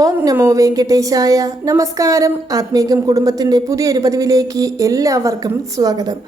ഓം നമോ വെങ്കടേശായ. നമസ്കാരം. ആത്മീകം കുടുംബത്തിന്റെ പുതിയൊരു പതിവിലേക്ക് എല്ലാവർക്കും സ്വാഗതം.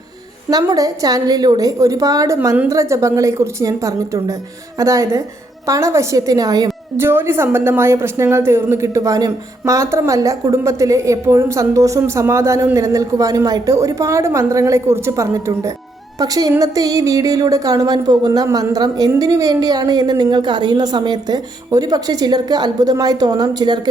നമ്മുടെ ചാനലിലൂടെ ഒരുപാട് മന്ത്രജപങ്ങളെക്കുറിച്ച് ഞാൻ പറഞ്ഞിട്ടുണ്ട്. അതായത് പണവശ്യത്തിനായും ജോലി സംബന്ധമായ പ്രശ്നങ്ങൾ തീർന്നു കിട്ടുവാനും മാത്രമല്ല കുടുംബത്തിൽ എപ്പോഴും സന്തോഷവും സമാധാനവും നിലനിൽക്കുവാനുമായിട്ട് ഒരുപാട് മന്ത്രങ്ങളെക്കുറിച്ച് പറഞ്ഞിട്ടുണ്ട്. പക്ഷേ ഇന്നത്തെ ഈ വീഡിയോയിലൂടെ കാണുവാൻ പോകുന്ന മന്ത്രം എന്തിനു വേണ്ടിയാണ് എന്ന് നിങ്ങൾക്ക് അറിയുന്ന സമയത്ത് ഒരു പക്ഷേ ചിലർക്ക് അത്ഭുതമായി തോന്നാം ചിലർക്ക്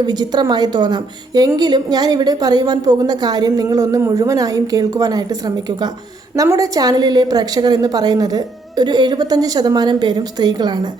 വിചിത്രമായി തോന്നാം. എങ്കിലും ഞാൻ ഇവിടെ പറയുവാൻ പോകുന്ന കാര്യം നിങ്ങളൊന്ന് മുഴുവനായും കേൾക്കുവാനായിട്ട് ശ്രമിക്കുക. നമ്മുടെ ചാനലിലെ പ്രേക്ഷകർ എന്ന് പറയുന്നത് ഒരു എഴുപത്തഞ്ച് ശതമാനം പേരും സ്ത്രീകളാണ്.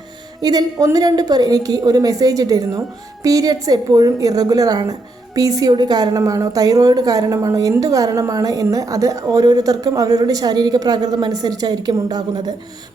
ഇതിൽ ഒന്ന് രണ്ട് പേർ എനിക്ക് ഒരു മെസ്സേജ് ഇട്ടിരുന്നു. പീരിയഡ്സ് എപ്പോഴും ഇറഗുലർ ആണ്. പി സി ഒടി കാരണമാണോ തൈറോയിഡ് കാരണമാണോ എന്തു കാരണമാണ് എന്ന് അത് ഓരോരുത്തർക്കും അവരവരുടെ ശാരീരിക പ്രാകൃതം അനുസരിച്ചായിരിക്കും ഉണ്ടാകുന്നത്.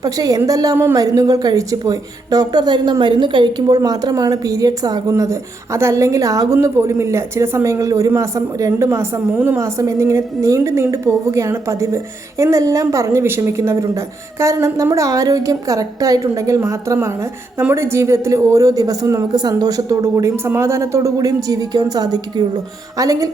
പക്ഷേ എന്തെല്ലാമോ മരുന്നുകൾ കഴിച്ചു പോയി ഡോക്ടർ തരുന്ന മരുന്ന് കഴിക്കുമ്പോൾ മാത്രമാണ് പീരിയഡ്സ് ആകുന്നത്. അതല്ലെങ്കിൽ ആകുന്നു പോലുമില്ല. ചില സമയങ്ങളിൽ ഒരു മാസം രണ്ട് മാസം മൂന്ന് മാസം എന്നിങ്ങനെ നീണ്ടു നീണ്ടു പോവുകയാണ് പതിവ് എന്നെല്ലാം പറഞ്ഞ് വിഷമിക്കുന്നവരുണ്ട്. കാരണം നമ്മുടെ ആരോഗ്യം കറക്റ്റായിട്ടുണ്ടെങ്കിൽ മാത്രമാണ് നമ്മുടെ ജീവിതത്തിൽ ഓരോ ദിവസവും നമുക്ക് സന്തോഷത്തോടു കൂടിയും സമാധാനത്തോടു കൂടിയും ജീവിക്കുവാൻ സാധിക്കുകയുള്ളൂ അല്ലെങ്കിൽ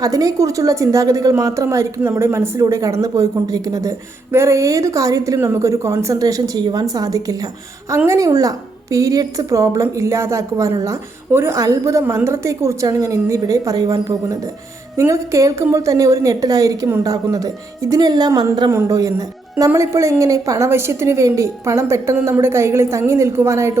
അതിനെക്കുറിച്ചുള്ള ചിന്താഗതികൾ മാത്രമായിരിക്കും നമ്മുടെ മനസ്സിലൂടെ കടന്നു പോയിക്കൊണ്ടിരിക്കുന്നത് വേറെ ഏത് കാര്യത്തിലും നമുക്കൊരു കോൺസെൻട്രേഷൻ ചെയ്യുവാൻ സാധിക്കില്ല. അങ്ങനെയുള്ള പീരിയഡ്സ് പ്രോബ്ലം ഇല്ലാതാക്കുവാനുള്ള ഒരു അത്ഭുത മന്ത്രത്തെക്കുറിച്ചാണ് ഞാൻ ഇന്നിവിടെ പറയുവാൻ പോകുന്നത്. നിങ്ങൾക്ക് കേൾക്കുമ്പോൾ തന്നെ ഒരു ഞെട്ടലായിരിക്കും ഉണ്ടാകുന്നത്. ഇതിനെല്ലാം മന്ത്രമുണ്ടോ എന്ന്. നമ്മളിപ്പോൾ എങ്ങനെ പണവശ്യത്തിനു വേണ്ടി പണം പെട്ടെന്ന് നമ്മുടെ കൈകളിൽ തങ്ങി നിൽക്കുവാനായിട്ട്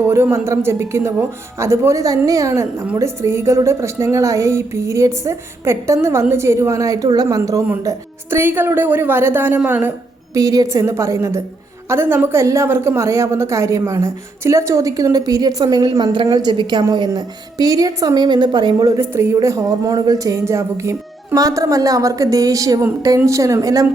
ഓരോ മന്ത്രം ജപിക്കുന്നുവോ? അതുപോലെ തന്നെയാണ് നമ്മുടെ സ്ത്രീകളുടെ പ്രശ്നങ്ങളായ ഈ പീരിയഡ്സ് പെട്ടെന്ന് വന്നു ചേരുവാനായിട്ടുള്ള മന്ത്രവുമുണ്ട്. സ്ത്രീകളുടെ ഒരു വരദാനമാണ് പീരിയഡ്സ് എന്ന് പറയുന്നത്. അത് നമുക്ക് എല്ലാവർക്കും അറിയാവുന്ന കാര്യമാണ്. ചിലർ ചോദിക്കുന്നുണ്ട് പീരിയഡ് സമയങ്ങളിൽ മന്ത്രങ്ങൾ ജപിക്കാമോ? എന്ന്. പീരിയഡ് സമയം എന്ന് പറയുമ്പോൾ ഒരു സ്ത്രീയുടെ ഹോർമോണുകൾ ചേഞ്ച് ആവുകയും മാത്രമല്ല അവർക്ക് ദേഷ്യവും ടെൻഷനും എല്ലാം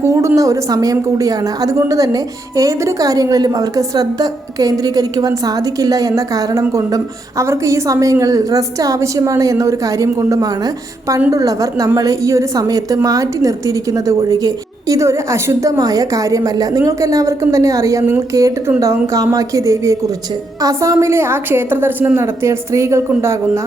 കൂടുന്ന ഒരു സമയം കൂടിയാണ്. അതുകൊണ്ട് തന്നെ ഏതൊരു കാര്യങ്ങളിലും അവർക്ക് ശ്രദ്ധ കേന്ദ്രീകരിക്കുവാൻ സാധിക്കില്ല എന്ന കാരണം കൊണ്ടും അവർക്ക് ഈ സമയങ്ങളിൽ റെസ്റ്റ് ആവശ്യമാണ് എന്ന ഒരു കാര്യം കൊണ്ടുമാണ് പണ്ടുള്ളവർ നമ്മളെ ഈ ഒരു സമയത്ത് മാറ്റി നിർത്തിയിരിക്കുന്നത് ഒഴികെ. ഇതൊരു അശുദ്ധമായ കാര്യമല്ല. നിങ്ങൾക്കെല്ലാവർക്കും തന്നെ അറിയാം നിങ്ങൾ കേട്ടിട്ടുണ്ടാവും കാമാഖ്യ ദേവിയെക്കുറിച്ച്. അസാമിലെ ആ ക്ഷേത്ര ദർശനം നടത്തിയ സ്ത്രീകൾക്കുണ്ടാകുന്ന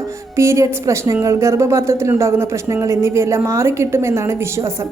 പീരിയഡ്സ് പ്രശ്നങ്ങൾ ഗർഭപാത്രത്തിലുണ്ടാകുന്ന പ്രശ്നങ്ങൾ എന്നിവയെല്ലാം മാറിക്കിട്ടുമെന്നാണ് വിശ്വാസം.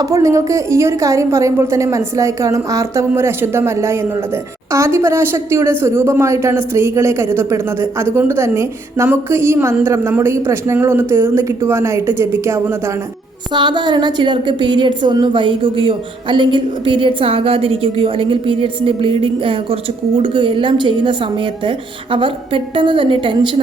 അപ്പോൾ നിങ്ങൾക്ക് ഈ ഒരു കാര്യം പറയുമ്പോൾ തന്നെ മനസ്സിലായി കാണും ആർത്തവം ഒരു അശുദ്ധമല്ല എന്നുള്ളത്. ആദിപരാശക്തിയുടെ സ്വരൂപമായിട്ടാണ് സ്ത്രീകളെ കരുതപ്പെടുന്നത്. അതുകൊണ്ട് തന്നെ നമുക്ക് ഈ മന്ത്രം നമ്മുടെ ഈ പ്രശ്നങ്ങൾ ഒന്ന് തീർന്നു കിട്ടുവാനായിട്ട് ജപിക്കാവുന്നതാണ്. സാധാരണ ചിലർക്ക് പീരിയഡ്സ് ഒന്ന് വൈകുകയോ അല്ലെങ്കിൽ പീരിയഡ്സ് ആകാതിരിക്കുകയോ അല്ലെങ്കിൽ പീരിയഡ്സിന്റെ ബ്ലീഡിങ് കുറച്ച് കൂടുകയോ എല്ലാം ചെയ്യുന്ന സമയത്ത് അവർ പെട്ടെന്ന് തന്നെ ടെൻഷൻ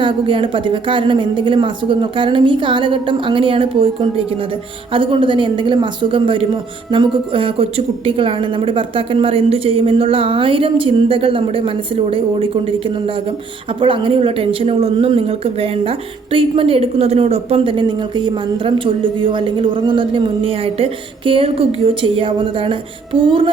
ആകുകയാണ് പതിവ്. കാരണം എന്തെങ്കിലും അസുഖങ്ങൾ കാരണം ഈ കാലഘട്ടം അങ്ങനെയാണ് പോയിക്കൊണ്ടിരിക്കുന്നത്. അതുകൊണ്ട് തന്നെ എന്തെങ്കിലും അസുഖം വരുമോ? നമുക്ക് കൊച്ചു കുട്ടികളാണ് നമ്മുടെ ഭർത്താക്കന്മാർ എന്തു ചെയ്യും എന്നുള്ള ആയിരം ചിന്തകൾ നമ്മുടെ മനസ്സിലൂടെ ഓടിക്കൊണ്ടിരിക്കുന്നുണ്ടാകും. അപ്പോൾ അങ്ങനെയുള്ള ടെൻഷനുകളൊന്നും നിങ്ങൾക്ക് വേണ്ട. ട്രീറ്റ്മെന്റ് എടുക്കുന്നതിനോടൊപ്പം തന്നെ നിങ്ങൾക്ക് ഈ മന്ത്രം ചൊല്ലുകയോ അല്ലെങ്കിൽ ഉറങ്ങുന്നതിന് മുന്നേ ആയിട്ട് കേൾക്കുകയോ ചെയ്യാവുന്നതാണ്. പൂർണ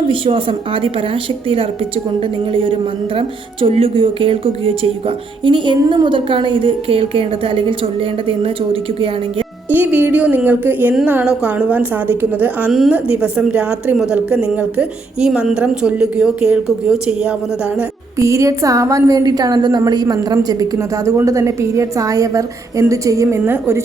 വിശ്വാസം ആദി പരാശക്തിയിൽ അർപ്പിച്ചുകൊണ്ട് നിങ്ങൾ ഈ ഒരു മന്ത്രം ചൊല്ലുകയോ കേൾക്കുകയോ ചെയ്യുക. ഇനി എന്ന് മുതൽക്കാണ് ഇത് കേൾക്കേണ്ടത് അല്ലെങ്കിൽ ചൊല്ലേണ്ടത് എന്ന് ചോദിക്കുകയാണെങ്കിൽ ഈ വീഡിയോ നിങ്ങൾക്ക് എന്നാണോ കാണുവാൻ സാധിക്കുന്നത്? അന്ന് ദിവസം രാത്രി മുതൽക്ക് നിങ്ങൾക്ക് ഈ മന്ത്രം ചൊല്ലുകയോ കേൾക്കുകയോ ചെയ്യാവുന്നതാണ്. പീരിയഡ്സ് ആവാൻ വേണ്ടിയിട്ടാണല്ലോ നമ്മൾ ഈ മന്ത്രം ജപിക്കുന്നത്. അതുകൊണ്ട് തന്നെ പീരിയഡ്സ് ആയവർ എന്തു ചെയ്യും എന്ന് ഒരു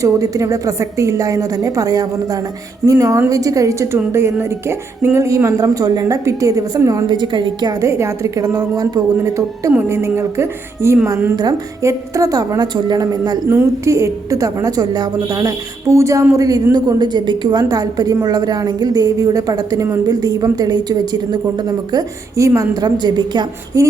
ചോദ്യത്തിന് ഇവിടെ പ്രസക്തി ഇല്ല എന്ന് തന്നെ പറയാവുന്നതാണ്. ഇനി നോൺ വെജ് കഴിച്ചിട്ടുണ്ട് എന്നൊരിക്കൽ നിങ്ങൾ ഈ മന്ത്രം ചൊല്ലേണ്ട. പിറ്റേ ദിവസം നോൺ വെജ് കഴിക്കാതെ രാത്രി കിടന്നുറങ്ങുവാൻ പോകുന്നതിന് തൊട്ട് മുന്നേ നിങ്ങൾക്ക് ഈ മന്ത്രം എത്ര തവണ ചൊല്ലണമെന്നാൽ നൂറ്റി എട്ട് തവണ ചൊല്ലാവുന്നതാണ്. പൂജാമുറിയിൽ ഇരുന്നു കൊണ്ട് ജപിക്കുവാൻ താല്പര്യമുള്ളവരാണെങ്കിൽ ദേവിയുടെ പടത്തിന് മുൻപിൽ ദീപം തെളിയിച്ചു വെച്ചിരുന്നു കൊണ്ട് നമുക്ക് ഈ മന്ത്രം ജപിക്കാം. ഇനി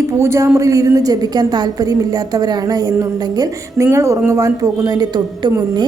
പൂജാമുറിയിൽ ഇരുന്ന് ജപിക്കാൻ താല്പര്യമില്ലാത്തവരാണ് എന്നുണ്ടെങ്കിൽ നിങ്ങൾ ഉറങ്ങുവാൻ പോകുന്നതിന്റെ തൊട്ട് മുന്നേ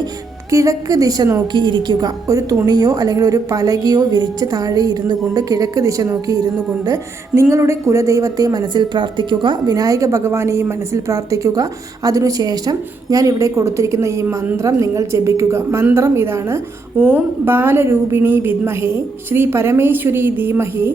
കിഴക്ക് ദിശ നോക്കി ഇരിക്കുക. ഒരു തുണിയോ അല്ലെങ്കിൽ ഒരു പലകയോ വിരിച്ച് താഴെ ഇരുന്നു കൊണ്ട് കിഴക്ക് ദിശ നോക്കി ഇരുന്നു കൊണ്ട് നിങ്ങളുടെ കുലദൈവത്തെ മനസ്സിൽ പ്രാർത്ഥിക്കുക. വിനായക ഭഗവാനെയും മനസ്സിൽ പ്രാർത്ഥിക്കുക. അതിനുശേഷം ഞാൻ ഇവിടെ കൊടുത്തിരിക്കുന്ന ഈ മന്ത്രം നിങ്ങൾ ജപിക്കുക. മന്ത്രം ഇതാണ്. ഓം ബാലരൂപിണി വിദ്മഹേ ശ്രീ പരമേശ്വരി ധീമഹി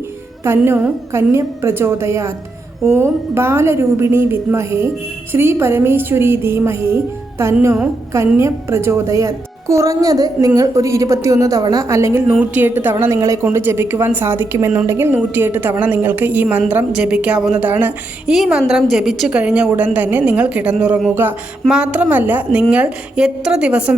തന്നോ കന്യ പ്രചോദയാത് ഓം ബാലരൂപിണി വിദ്മഹേ ശ്രീ പരമേശ്വരി ധീമഹി തന്നോ കന്യ പ്രചോദയത് കുറഞ്ഞത് നിങ്ങൾ ഒരു ഇരുപത്തിയൊന്ന് തവണ അല്ലെങ്കിൽ നൂറ്റിയെട്ട് തവണ നിങ്ങളെ കൊണ്ട് ജപിക്കുവാൻ സാധിക്കുമെന്നുണ്ടെങ്കിൽ നൂറ്റിയെട്ട് തവണ നിങ്ങൾക്ക് ഈ മന്ത്രം ജപിക്കാവുന്നതാണ്. ഈ മന്ത്രം ജപിച്ചു കഴിഞ്ഞ ഉടൻ തന്നെ നിങ്ങൾ കിടന്നുറങ്ങുക. മാത്രമല്ല നിങ്ങൾ എത്ര ദിവസം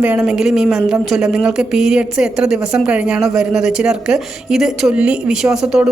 വേണമെങ്കിലും ഈ മന്ത്രം ചൊല്ലും. നിങ്ങൾക്ക് പീരിയഡ്സ് എത്ര ദിവസം കഴിഞ്ഞാണോ വരുന്നത്? ചിലർക്ക് ഇത് ചൊല്ലി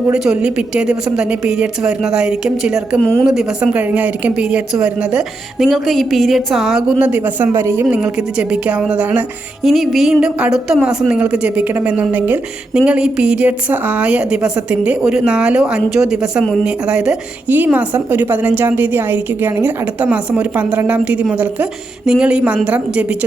കൂടി ചൊല്ലി പിറ്റേ ദിവസം തന്നെ പീരിയഡ്സ് വരുന്നതായിരിക്കും. ചിലർക്ക് മൂന്ന് ദിവസം കഴിഞ്ഞായിരിക്കും പീരിയഡ്സ് വരുന്നത്. നിങ്ങൾക്ക് ഈ പീരിയഡ്സ് ആകുന്ന ദിവസം വരെയും നിങ്ങൾക്കിത് ജപിക്കാവുന്നതാണ്. ഇനി വീണ്ടും അടുത്ത മാസം നിങ്ങൾക്ക് ജപിക്കണമെന്നുണ്ടെങ്കിൽ നിങ്ങൾ ഈ പീരിയഡ്സ് ആയ ദിവസത്തിന്റെ ഒരു നാലോ അഞ്ചോ ദിവസം മുന്നേ അതായത് ഈ മാസം ഒരു പതിനഞ്ചാം തീയതി ആയിരിക്കുകയാണെങ്കിൽ അടുത്ത മാസം ഒരു പന്ത്രണ്ടാം തീയതി മുതൽക്ക് നിങ്ങൾ ഈ മന്ത്രം ജപിച്ചു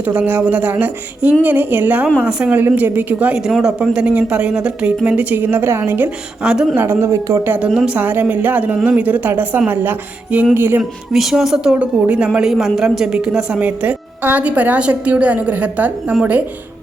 തുടങ്ങാവുന്നതാണ്. ഇങ്ങനെ എല്ലാ മാസങ്ങളിലും ജപിക്കുക. ഇതിനോടൊപ്പം തന്നെ ഞാൻ പറയുന്നത് ട്രീറ്റ്മെന്റ് ചെയ്യുന്നവരാണെങ്കിൽ അതും നടന്നു പോയിക്കോട്ടെ. അതൊന്നും സാരമില്ല. അതിനൊന്നും ഇതൊരു തടസ്സമല്ല. എങ്കിലും വിശ്വാസത്തോടു കൂടി നമ്മൾ ഈ മന്ത്രം ജപിക്കുന്ന സമയത്ത് ആദി പരാശക്തിയുടെ അനുഗ്രഹത്താൽ നമ്മുടെ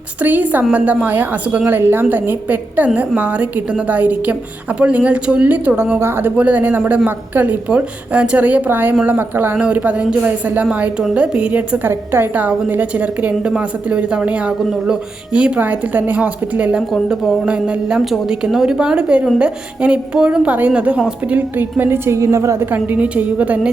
സ്ത്രീ സംബന്ധമായ അസുഖങ്ങളെല്ലാം തന്നെ പെട്ടെന്ന് മാറിക്കിട്ടുന്നതായിരിക്കും അപ്പോൾ നിങ്ങൾ ചൊല്ലി തുടങ്ങുക. അതുപോലെ തന്നെ നമ്മുടെ മക്കൾ ഇപ്പോൾ ചെറിയ പ്രായമുള്ള മക്കളാണ്. ഒരു പതിനഞ്ച് വയസ്സെല്ലാം ആയിട്ടുണ്ട്. പീരിയഡ്സ് കറക്റ്റായിട്ട് ആവുന്നില്ല. ചിലർക്ക് രണ്ട് മാസത്തിൽ ഒരു തവണയേ ആകുന്നുള്ളൂ. ഈ പ്രായത്തിൽ തന്നെ ഹോസ്പിറ്റലിലെല്ലാം കൊണ്ടുപോകണോ എന്നെല്ലാം ചോദിക്കുന്ന. ഒരുപാട് പേരുണ്ട്. ഞാൻ ഇപ്പോഴും പറയുന്നത് ഹോസ്പിറ്റലിൽ ട്രീറ്റ്മെന്റ് ചെയ്യുന്നവർ അത് കണ്ടിന്യൂ ചെയ്യുക തന്നെ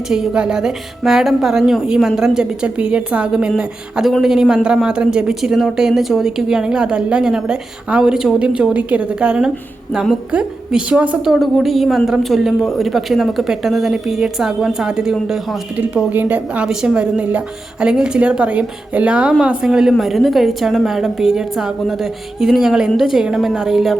ചെയ്യുക. അല്ലാതെ മാഡം പറഞ്ഞു ഈ മന്ത്രം ജപിച്ചാൽ പീരിയഡ്സ് ആകുമെന്ന്. അതുകൊണ്ട് ഞാൻ ഈ മന്ത്രം മാത്രം ജപിച്ചിരുന്നോട്ടെ എന്ന് ചോദിക്കുകയാണെങ്കിൽ അതല്ല ഞാൻ അവിടെ ആ ഒരു ചോദ്യം ചോദിക്കരുത്. കാരണം നമുക്ക് വിശ്വാസത്തോടു കൂടി ഈ മന്ത്രം ചൊല്ലുമ്പോൾ ഒരു പക്ഷേ നമുക്ക് പെട്ടെന്ന് തന്നെ പീരിയഡ്സ് ആകുവാൻ സാധ്യതയുണ്ട് ഹോസ്പിറ്റലിൽ പോകേണ്ട ആവശ്യം വരുന്നില്ല. അല്ലെങ്കിൽ ചിലർ പറയും എല്ലാ മാസങ്ങളിലും മരുന്ന് കഴിച്ചാണ് മാഡം പീരിയഡ്സ് ആകുന്നത്. ഇതിന് ഞങ്ങൾ എന്ത് ചെയ്യണമെന്നറിയില്ല.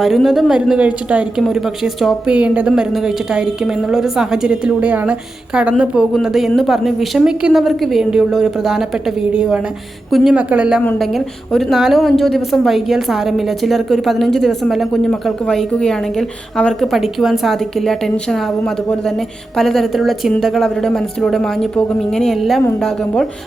വരുന്നതും മരുന്ന് കഴിച്ചിട്ടായിരിക്കും ഒരു പക്ഷേ സ്റ്റോപ്പ് ചെയ്യേണ്ടതും മരുന്ന് കഴിച്ചിട്ടായിരിക്കും എന്നുള്ള ഒരു സാഹചര്യത്തിലൂടെയാണ് കടന്നു പോകുന്നത് എന്ന് പറഞ്ഞ് വിഷമിക്കുന്നവർക്ക് വേണ്ടിയുള്ള ഒരു പ്രധാനപ്പെട്ട വീഡിയോ ആണ്. കുഞ്ഞുമക്കളെല്ലാം ഉണ്ടെങ്കിൽ ഒരു നാലോ അഞ്ചോ ദിവസം വൈകിയാൽ സാരമില്ല. ചിലർക്ക് ഒരു പതിനഞ്ച് ദിവസം എല്ലാം കുഞ്ഞു മക്കൾക്ക് വൈകുകയാണെങ്കിൽ അവർക്ക് പഠിക്കുവാൻ സാധിക്കില്ല ടെൻഷൻ ആവും അതുപോലെ തന്നെ പലതരത്തിലുള്ള ചിന്തകൾ അവരുടെ മനസ്സിലൂടെ മാഞ്ഞു പോകും ഇങ്ങനെയെല്ലാം ഉണ്ടാകുമ്പോൾ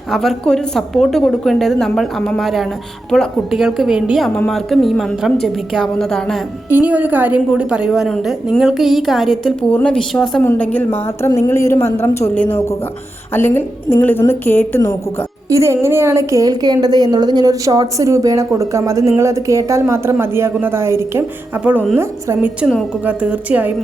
അവർക്കൊരു സപ്പോർട്ട് കൊടുക്കേണ്ടത് നമ്മൾ അമ്മമാരാണ്. അപ്പോൾ കുട്ടികൾക്ക് വേണ്ടി അമ്മമാർക്കും ഈ മന്ത്രം ജപിക്കാവുന്നതാണ്. ഇനി ഒരു കാര്യം കൂടി പറയുവാനുണ്ട്. നിങ്ങൾക്ക് ഈ കാര്യത്തിൽ പൂർണ വിശ്വാസമുണ്ടെങ്കിൽ മാത്രം നിങ്ങൾ ഈ ഒരു മന്ത്രം ചൊല്ലി നോക്കുക. അല്ലെങ്കിൽ നിങ്ങൾ ഇതൊന്ന് കേട്ട് നോക്കുക. ഇത് എങ്ങനെയാണ് കേൾക്കേണ്ടത് എന്നുള്ളത് ഞാനൊരു ഷോർട്സ് രൂപേണ കൊടുക്കാം. അത് നിങ്ങളത് കേട്ടാൽ മാത്രം മതിയാകുന്നതായിരിക്കും. അപ്പോൾ ഒന്ന് ശ്രമിച്ചു നോക്കുക. തീർച്ചയായും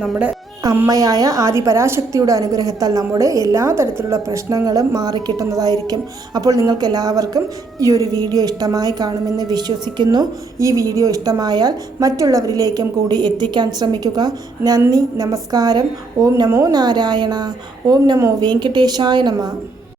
നമ്മുടെ അമ്മയായ ആദിപരാശക്തിയുടെ അനുഗ്രഹത്താൽ നമ്മുടെ എല്ലാ തരത്തിലുള്ള പ്രശ്നങ്ങളും മാറിക്കിട്ടുന്നതായിരിക്കും അപ്പോൾ നിങ്ങൾക്ക് എല്ലാവർക്കും ഈ ഒരു വീഡിയോ ഇഷ്ടമായി കാണുമെന്ന് വിശ്വസിക്കുന്നു. ഈ വീഡിയോ ഇഷ്ടമായാൽ മറ്റുള്ളവരിലേക്കും കൂടി എത്തിക്കാൻ ശ്രമിക്കുക. നന്ദി നമസ്കാരം. ഓം നമോ നാരായണ. ഓം നമോ വെങ്കടേശായ നമ.